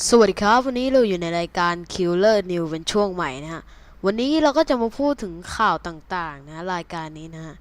สวัสดีครับ วันนี้เราอยู่ในรายการ Killer New เป็นช่วงใหม่นะฮะ วันนี้เราก็จะมาพูดถึงข่าวต่างๆนะรายการนี้นะฮะ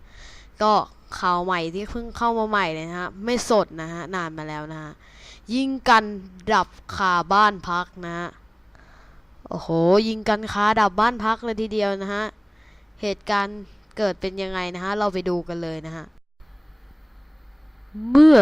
ก็ข่าวใหม่ที่เพิ่งเข้ามาใหม่เลยนะฮะ ไม่สดนะฮะ นานมาแล้วนะฮะ ยิงกันดับคาบ้านพักนะฮะ โอ้โห ยิงกันคาดับบ้านพักเลยทีเดียวนะฮะ เหตุการณ์เกิดเป็นยังไงนะฮะ เราไปดูกันเลยนะฮะเมื่อ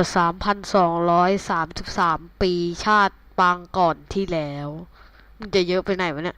3,233 ปีชาติ ปางก่อนที่แล้ว มันจะเยอะไปไหนวะเนี่ย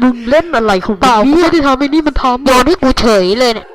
มึงเล่นอะไรของเปล่ากูไม่ได้ทำไอ้นี่มันทำโยนให้กูเฉยเลยเนี่ย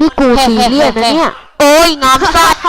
นี่กูซีเรียสนะเนี่ย โอ้ยงามสัตว์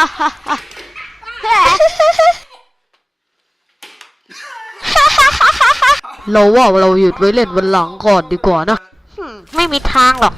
เราว่าเราหยุดไว้เล่นวันหลังก่อนดีกว่านะหึไม่มีทางหรอก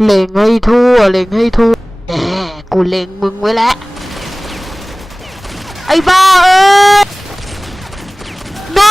เล็งให้ทั่ว เล็งให้ทั่วแหมกูเล็งมึงไว้แล้ว ไอ้บ้าเอ้ย no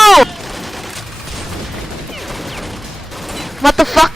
what the fuck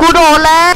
กูโดนแล้ว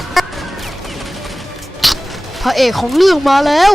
พระเอกของเรื่องมาแล้ว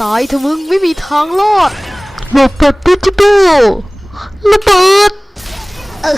ตายเถอะมึงไม่มีทางรอดระเบิดดิจิตอลระเบิดเออ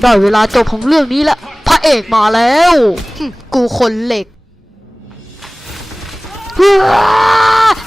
ได้เวลาจบของเรื่องนี้แล้วพระเอกมาแล้วหึกูคนเหล็กเฮ้ย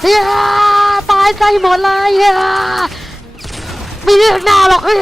เฮ้ยตายใจหมดเลยเฮ้ย ไม่เลือกหน้าหรอกเฮ้ย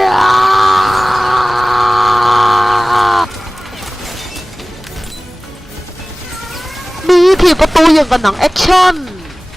มีถีบประตูอย่างกับหนังแอคชั่น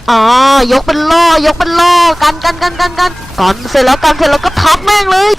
อ๋อยกเป็นล่อยกเป็นล่อกันกันกันกันกันกันเสร็จแล้วกันเสร็จแล้วก็ทับแม่งเลย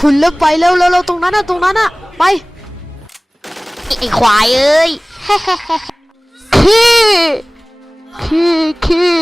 คุณเลิกไปเร็วเร็วเร็วตรงนั้นน่ะตรงนั้นน่ะไปไอ้ควายเอ้ยขี้ขี้ขี้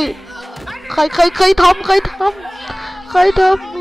ใครใครใครทำใครทำใครทำ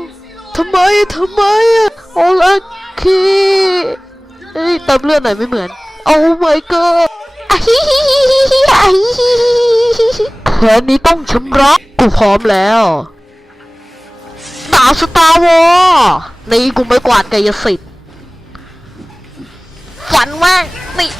ทำไมทำไมอะโอ้ละขี้เอ้ยเติมเลือดหน่อยไม่เหมือน โอ้ my god อะฮิฮิฮิฮิฮิอะฮิฮิฮิฮิแผนนี้ต้องชำระกูพร้อมแล้วดาวสตาร์วอนี่กูไม่กวาดกายสิทธิ์ฝันว่านี่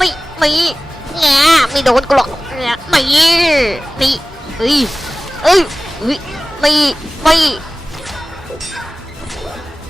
นี่นี่แง่ไม่โดนกูหรอกแง่นี่นี่เอ้ยเอ้ยเอ้ยนี่นี่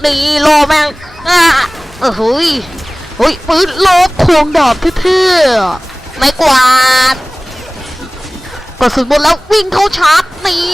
นี่โลแม่งอะเออเฮ้ยเฮ้ยปืนโลควงดาบเท่ๆอไม่กวาดกระสุนหมดแล้ววิ่งเข้าชาร์จนี่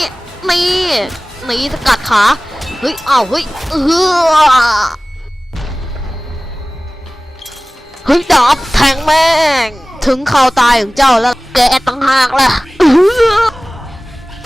นี่นี่สกัดขาเฮ้ยอ้าวเฮ้ยเออเฮ้ยดาบแทงแม่ง ถึงข่าวตายของเจ้าแล้วแกตั้งหากล่ะ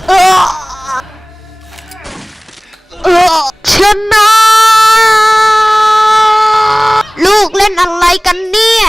เออเออชนะ ลูกเล่นอะไรกันเนี่ย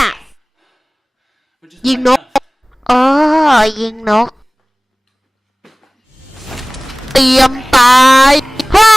ยิงนก อ๋อ ยิงนก เตรียมตายว้า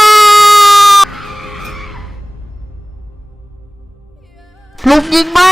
ลุมยิงมา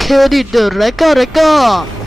เครดิตเดอะแรกเกอร์แรกเกอร์